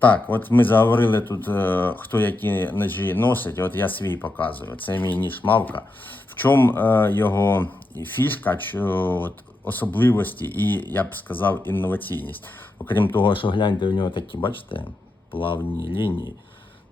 Так, от ми заговорили тут, е, хто які ножі носить, от я свій показую. Це мій ніж мавка. В чому е, його фішка, от, особливості і, я б сказав, інноваційність. Окрім того, що гляньте, у нього такі, бачите, плавні лінії.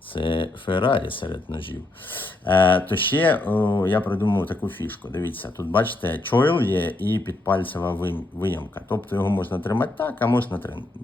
Це Феррарі серед ножів. Е, то ще о, я придумав таку фішку. Дивіться, тут бачите, чойл є і підпальцева виямка. Тобто його можна тримати так, а можна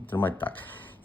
тримати так.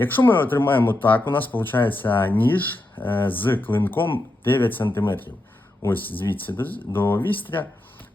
Якщо ми його тримаємо так, у нас виходить ніж е, з клинком 9 см. Ось звідси до, до вістря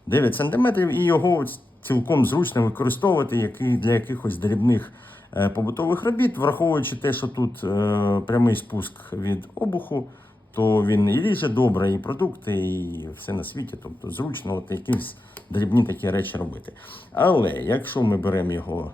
9 см, і його цілком зручно використовувати для якихось дрібних е, побутових робіт, враховуючи те, що тут е, прямий спуск від обуху, то він і ріже добре, і продукти, і все на світі. Тобто зручно от якісь дрібні такі речі робити. Але якщо ми беремо його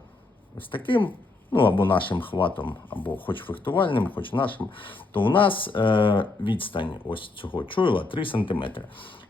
ось таким, ну або нашим хватом, або хоч фехтувальним, хоч нашим, то у нас е, відстань ось цього чойла 3 см.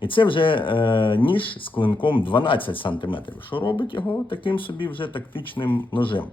І це вже е, ніж з клинком 12 см, що робить його таким собі вже тактичним ножем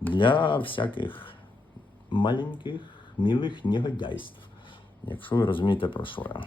для всяких маленьких, милих негодяйств. Якщо ви розумієте про що я.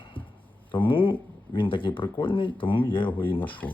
Тому він такий прикольний, тому я його і ношу.